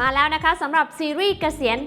มาแล้วนะคะสำหรับซีรีส์เกษียณ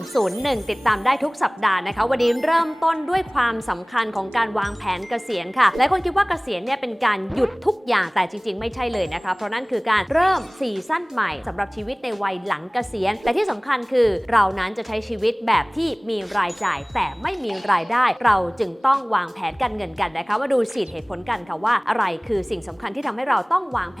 101 ติดตามได้ทุกสัปดาห์นะคะ วันนี้เริ่มต้นด้วยความสำคัญของการวางแผนเกษียณค่ะ หลายคนคิดว่าเกษียณเนี่ยเป็นการหยุดทุกอย่างแต่จริง ๆ ไม่ใช่เลยนะคะ เพราะนั่นคือการเริ่มซีซั่นใหม่สำหรับชีวิตในวัยหลังเกษียณ แต่ที่สำคัญคือเรานั้นจะใช้ชีวิตแบบที่มีรายจ่าย แต่ไม่มีรายได้ เราจึงต้องวางแผนการเงินกันนะคะมาดูสีเหตุผลกันค่ะว่า อะไรคือสิ่งสำคัญที่ทำให้เราต้องวางแผ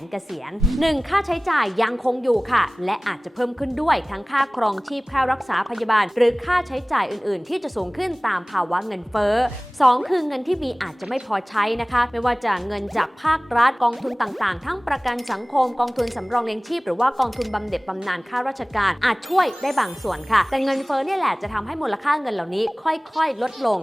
นเกษียณ 1. ค่าใช้จ่ายยังคงอยู่ค่ะ และอาจจะเพิ่มขึ้นด้วย ทั้งค่าครองชีพค่ารักษาพยาบาล หรือค่าใช้จ่ายอื่น ๆ ที่จะสูงขึ้นตามภาวะเงินเฟ้อ 2. คือเงินที่มีอาจจะไม่พอใช้นะคะ ไม่ว่าจะเงินจากภาครัฐกองทุนต่าง ๆ ทั้งประกันสังคมกองทุนสำรองเลี้ยงชีพ หรือว่ากองทุนบำเหน็จบำนาญข้าราชการอาจช่วยได้บางส่วนค่ะ แต่เงินเฟ้อเนี่ยแหละจะทำให้มูลค่าเงินเหล่านี้ค่อย ๆ ลดลง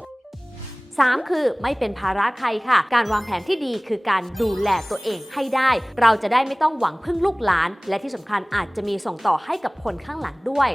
3 คือไม่เป็นภาระใครค่ะ การวางแผนที่ดีคือการดูแลตัวเองให้ได้ เราจะได้ไม่ต้องหวังพึ่งลูกหลาน และที่สำคัญอาจจะมีส่งต่อให้กับคนข้างหลังด้วย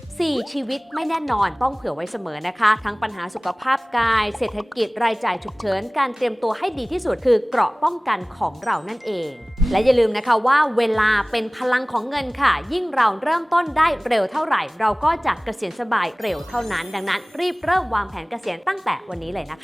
4. ชีวิตไม่แน่นอนต้องเผื่อไว้เสมอนะคะ ทั้งปัญหาสุขภาพกาย เศรษฐกิจรายจ่ายฉุกเฉิน การเตรียมตัวให้ดีที่สุดคือเกราะป้องกันของเรานั่นเอง และอย่าลืมนะคะว่าเวลาเป็นพลังของเงินค่ะ ยิ่งเราเริ่มต้นได้เร็วเท่าไหร่ เราก็จะเกษียณสบายเร็วเท่านั้น ดังนั้น รีบเริ่มวางแผนเกษียณตั้งแต่วันนี้เลยนะคะ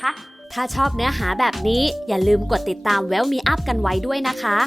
ถ้าชอบเนื้อหาแบบนี้อย่าลืมกดติดตาม Well Me Up กันไว้ด้วยนะคะ